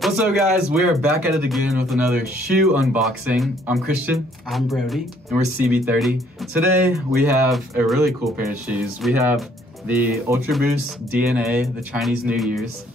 What's up guys? We are back at it again with another shoe unboxing. I'm Christian. I'm Brody. And we're CB30. Today we have a really cool pair of shoes. We have the Ultra Boost DNA, the Chinese New Year's.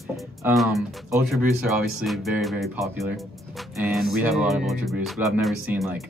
Um, Ultra Boosts are obviously very, very popular. And we have a lot of Ultra Boosts, but I've never seen like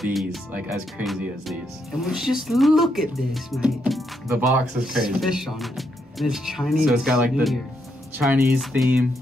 these, like as crazy as these. And let's just look at this, mate. The box is crazy. Fish on it. And it's Chinese. So it's got like the Chinese theme,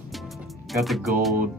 got the gold.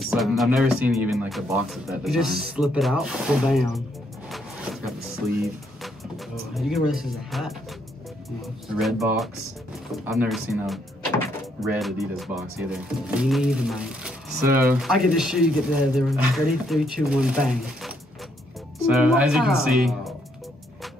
So I've, mm-hmm. I've never seen even like a box of that You design. just slip it out, pull down. It's got the sleeve, oh, You can wear this as a hat. the red box. I've never seen a red Adidas box either. Me neither, mate. So, I can just show you get the, the ready, three, two, one, bang. so as you can see, Wow.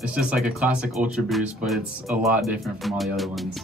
It's just like a classic Ultra Boost, but it's a lot different from all the other ones.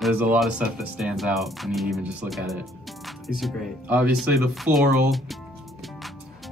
There's a lot of stuff that stands out when you even just look at it. These are great. Obviously the floral,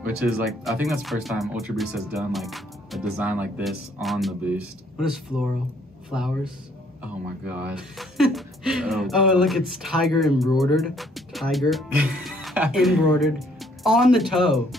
which is like, I think that's the first time Ultra Boost has done like a design like this on the Boost. What is floral? Flowers? Oh my god. oh, look, it's tiger embroidered. Tiger embroidered on the toe.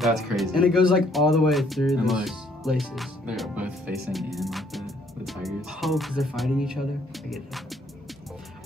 That's crazy. And it goes like all the way through And the laces. They're both facing in like the, the tigers. Oh, because they're fighting each other? I get it.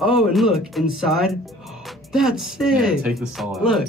Oh, and look, inside. That's Yeah, sick. take the sole out. look.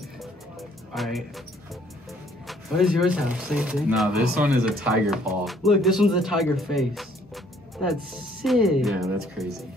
Alright. What does yours have? Same thing? No, this one is a tiger paw. Look, this one's a tiger face. That's sick. Yeah, that's crazy.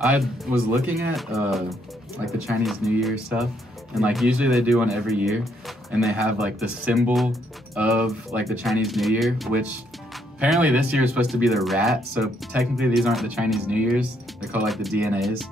I was looking at uh like the Chinese New Year stuff, and like usually they do one every year, and they have like the symbol of like the Chinese New Year, which apparently this year is supposed to be the rat. So technically these aren't the Chinese New Years. They're called like the DNAs,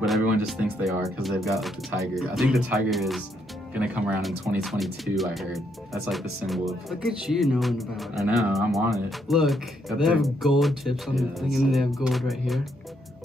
but everyone just thinks they are because they've got like the tiger. I think the tiger is gonna come around in 2022. I heard that's like the symbol of. Look at you knowing about I know, I'm on it. Look, Got they the- have gold tips on Yeah, the thing, and they have gold right here.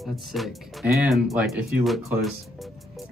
That's sick. And like if you look close,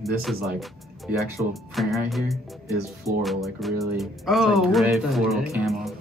this is like the actual print right here is floral, like really Oh, like gray floral heck? camo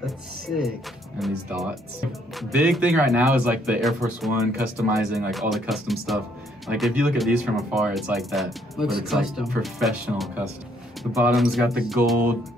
That's sick. and these dots. Big thing right now is like the Air Force One customizing like all the custom stuff. Like if you look at these from afar, it's like that, Looks but it's custom. like professional custom. The bottom's got the gold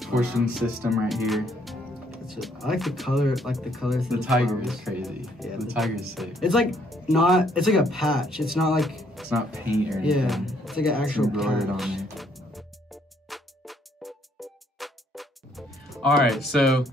Torsion system right here. It's I like the color, like the color. The tiger is crazy. Yeah, the the- tiger is sick. It's like not. It's like a patch. It's not like It's not paint or anything. yeah. It's like an It's actual embroidered patch. on there. All right, so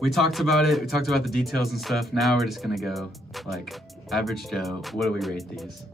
we talked about it. We talked about the details and stuff. Now we're just gonna go like average Joe. What do we rate these?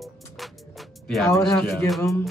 The I would have Joe. to give them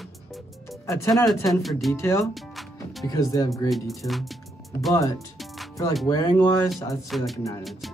a 10 out of 10 for detail because they have great detail. But for like wearing wise, I'd say like a 9 out of 10.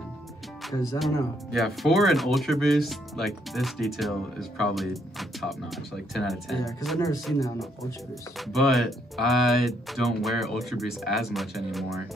Because I don't know. Yeah, for an Ultra Boost, like this detail is probably like, top notch, like 10 out of 10. Yeah, because I've never seen that on an Ultra Boost. But I don't wear Ultra Boost as much anymore.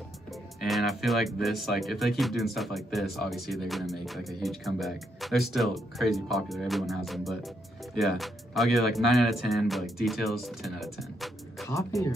And I feel like this, like, if they keep doing stuff like this, obviously they're gonna make like a huge comeback. They're still crazy popular, everyone has them, but yeah, I'll give it like 9 out of 10, but like details, 10 out of 10. Copy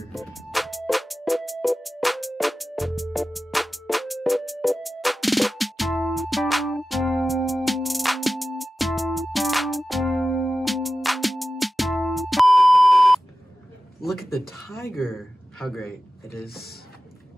Look at the tiger. How great it is.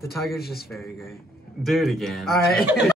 The tiger's just very great. Do it again. All right.